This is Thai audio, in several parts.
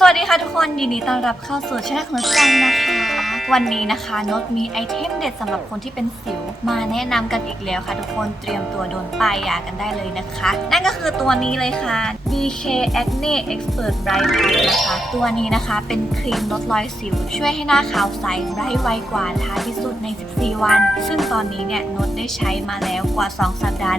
สวัสดีค่ะทุกคนยินดีต้อนรับเข้าสู่ช่องของจังนะคะ วันนี้นะคะนดมีไอเทมเด็ดสำหรับคนที่เป็นสิว มาแนะนำกันอีกแล้วค่ะ ทุกคนเตรียมตัวโดนป้ายยากันได้เลยนะคะ นั่นก็คือตัวนี้เลยค่ะ BK Acne Expert Bright Plus นะคะ ตัวนี้นะคะเป็นครีมลดรอยสิว ช่วยให้หน้าขาวใสไร้ไวกว่าท้าที่สุดใน 14 วัน ซึ่งตอนนี้เนี่ยนดได้ใช้มาแล้วกว่า 2 สัปดาห์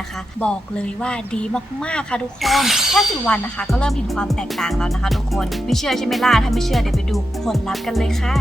นะคะ บอกเลยว่าดีมากๆค่ะทุกคนแค่10วันนะคะ ก็เริ่มเห็นความแตกต่างแล้วนะคะ ทุกคนไม่เชื่อใช่ไหมล่ะถ้าไม่เชื่อเดี๋ยวไปดูผลลัพธ์กันเลยค่ะ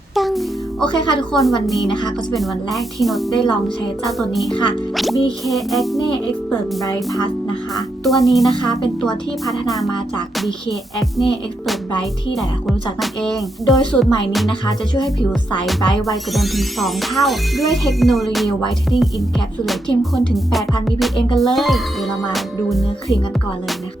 โอเคค่ะทุกคนวันนี้นะคะ ก็จะเป็นวันแรกที่นดได้ลองใช้เจ้าตัวนี้ค่ะ BK Acne Expert Bright Plus นะคะ ตัวนี้นะคะเป็นตัวที่พัฒนามาจาก BK Acne Expert Bright ที่หลายๆคนรู้จักนั่นเอง โดยสูตรใหม่นี้นะคะ จะช่วยให้ผิวใสไบรท์ไวกว่าเดิมถึง 2 เท่า ด้วยเทคโนโลยี Whitening in Capsule เข้มข้นถึง 8,000 ppm กันเลย เดี๋ยวเรามาดูเนื้อครีมกันก่อนเลยนะคะ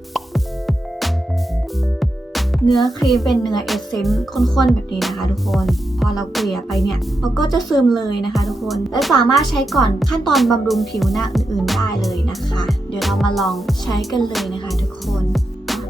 เนื้อครีมเป็นเนื้อเอสเซนต์ข้นๆแบบนี้นะคะ ทุกคน พอเราเกลี่ยไปเนี่ยเราก็จะซึมเลยนะคะ ทุกคน และสามารถใช้ก่อนขั้นตอนบำรุงผิวหน้าอื่นๆได้เลยนะคะ เดี๋ยวเรามาลองใช้กันเลยนะคะ ทุกคน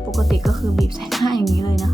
ปกติก็คือบีบใส่หน้าอย่างนี้เลยนะคะ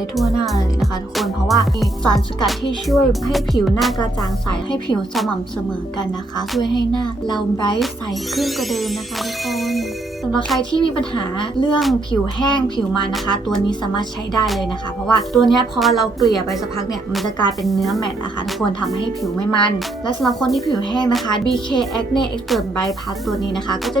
ได้ทั่วหน้าเลยนะคะทุกคนเพราะว่ามีสารสกัดที่ช่วยให้ผิวหน้ากระจ่างใสให้ผิวสม่ำเสมอกันนะคะ ช่วยให้หน้าเราไบรท์ใสขึ้นกว่าเดิมนะคะทุกคน สำหรับใครที่มีปัญหาเรื่องผิวแห้งผิวมันนะคะ ตัวนี้สามารถใช้ได้เลยนะคะ เพราะว่าตัวนี้พอเราเกลี่ยไปสักพักเนี่ยมันจะกลายเป็นเนื้อแมตต์นะคะทุกคนทำให้ผิวไม่มัน และสำหรับคนที่ผิวแห้งนะคะ BK Acne Expert Bright Plus ตัวนี้นะคะ ก็จะ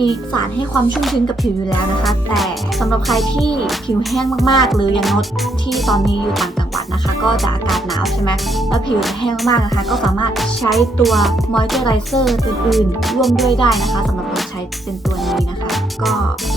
มีสารให้ความชุ่มชื้นกับผิวอยู่แล้วนะคะ แต่สำหรับใครที่ผิวแห้งมากๆ หรือย่างนดที่ตอนนี้อยู่ต่างจังหวัดนะคะ ก็จะอากาศหนาวใช่ไหมแล้วผิวแห้งมากนะคะ ก็สามารถใช้ตัว Moisturizer อื่นๆร่วมด้วยได้นะคะสำหรับคน ช้เป็นตัวนี้นะคะ ก็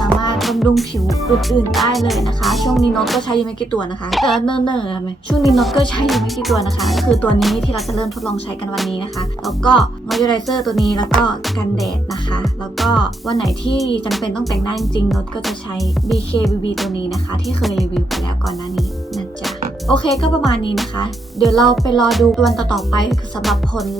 สามารถบำรุงผิวอื่นๆได้เลยนะคะ ช่วงนี้นดก็ใช้อยู่ไม่กี่ตัวนะคะเออเนิ่นๆนะไหมช่วงนี้นดก็ใช้อยู่ไม่กี่ตัวนะคะก็คือตัวนี้ที่เราจะเริ่มทดลองใช้กันวันนี้นะคะ แล้วก็ Moisturizer ตัวนี้แล้วก็กันแดดนะคะ แล้วก็วันไหนที่จำเป็นต้องแต่งหน้าจริงๆนดก็จะใช้ BKBB ตัวนี้นะคะ ที่เคยรีวิวไปแล้วก่อนหน้านี้นะจ๊ะโอเคก็ประมาณนี้นะคะ เดี๋ยวเราไปรอดูวันต่อๆไปสำหรับผล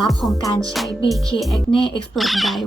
ลัพธ์ของการใช้ BK Acne Expert Bright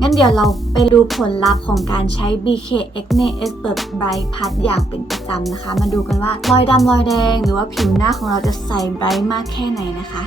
งั้นเดี๋ยวเราไปดูผลลัพธ์ของการใช้ BK Acne Expert Bright Plus อย่างเป็นประจำนะคะ มาดูกันว่ารอยดำรอยแดง หรือว่าผิวหน้าของเราจะใสไบรท์มากแค่ไหนนะคะ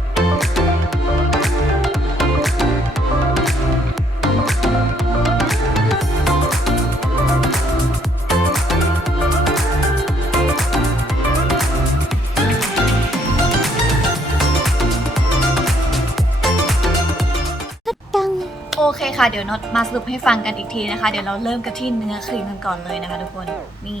โอเคค่ะ เดี๋ยวนดมาสรุปให้ฟังกันอีกทีนะคะ เดี๋ยวเราเริ่มกันที่เนื้อครีมกันก่อนเลยนะคะทุกคน นี่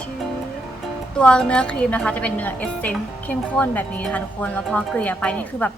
ชื่อตัวเนื้อครีมนะคะ จะเป็นเนื้อเอสเซนต์เข้มข้นแบบนี้นะคะทุกคน แล้วพอเกลี่ยไปนี่คือแบบ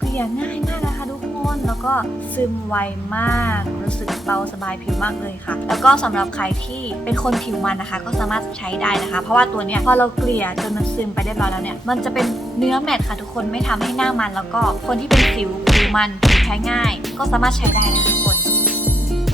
เกลี่ยง่ายมากนะคะทุกคน แล้วก็ซึมไวมาก รู้สึกเบาสบายผิวมากเลยค่ะ แล้วก็สำหรับใครที่เป็นคนผิวมันนะคะ ก็สามารถใช้ได้นะคะ เพราะว่าตัวเนี้ยพอเราเกลี่ยจนมันซึมไปเรียบร้อยแล้วเนี่ย มันจะเป็นเนื้อแมตต์ค่ะทุกคน ไม่ทำให้หน้ามัน แล้วก็คนที่เป็นสิวผิวมัน ผิวแพ้ง่ายก็สามารถใช้ได้นะทุกคน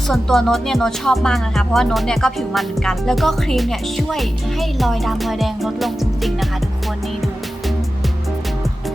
ส่วนตัวโน้ตเนี่ยโน้ตชอบมากนะคะ เพราะว่าโน้ตเนี่ยก็ผิวมันเหมือนกัน แล้วก็ครีมเนี่ยช่วยให้รอยดำรอยแดงลดลงจริงๆนะคะ ทุกคนนี่ดู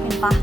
เห็นปะ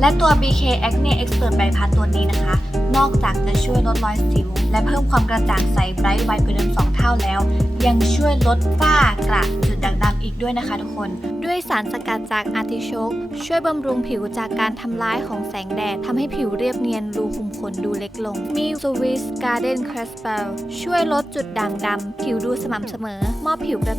และตัว BK Acne Expert Bright Plus ตัวนี้นะคะ นอกจากจะช่วยลดรอยสิว และเพิ่มความกระจ่างใสไบรท์ไวกว่าเดิม2 เท่าแล้ว ยังช่วยลดฝ้ากระจุดด่างดำอีกด้วยนะคะทุกคน ด้วยสารสกัดจากอาร์ติโชกช่วยบำรุงผิวจากการทำลายของแสงแดดทำให้ผิวเรียบเนียนรูขุมขนดูเล็กลง มีสวิสการ์เดนครสเปลช่วยลดจุดด่างดำผิวดูสม่ำเสมอ มอบผิวกระ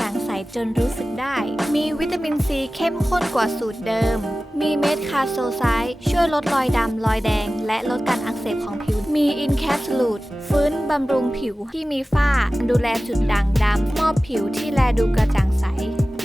จ่างใสจนรู้สึกได้ มีวิตามินซีเข้มข้นกว่าสูตรเดิม มีเม็ดคาโซไซด์ช่วยลดรอยดำรอยแดง และลดการอักเสบของผิว มีอินแคปซูลูดฟื้นบำรุงผิวที่มีฝ้า ดูแลจุดด่างดำมอบผิวที่แลดูกระจ่างใส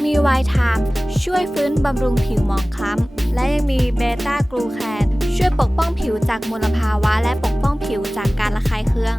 มีไวท์ไทม์ช่วยฟื้นบำรุงผิวหมองคล้ำ และยังมีเบต้ากลูแคนช่วยปกป้องผิวจากมลภาวะ และปกป้องผิวจากการระคายเคือง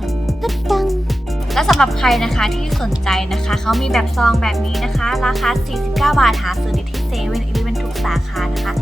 และสำหรับใครนะคะที่สนใจนะคะ เขามีแบบซองแบบนี้นะคะ ราคา 49 บาทหาซื้อได้ที่เซเว่นอีเลฟเว่นทุกสา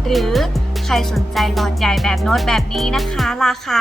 หรือใครสนใจหลอดใหญ่แบบโน้ตแบบนี้นะคะ ราคา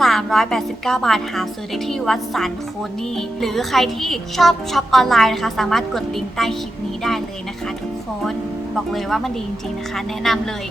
389 บาทหาซื้อได้ที่วัดสันโคนี่ หรือใครที่ชอบช็อปออนไลน์นะคะ สามารถกดลิงก์ใต้คลิปนี้ได้เลยนะคะ ทุกคนบอกเลยว่ามันดีจริงๆนะคะ แนะนำเลย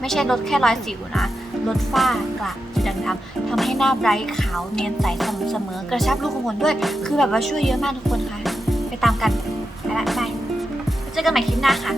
ไม่ใช่ลดแค่รอยสิวนะลดฝ้ากระจุดด่างดำทำให้หน้าไบรท์ขาวเนียนใสสม่ำเสมอกระชับรูขุมขนด้วย คือแบบว่าช่วยเยอะมากทุกคนคะไปตามกันไปละไว้เจอกันใหม่คลิปหน้าค่ะ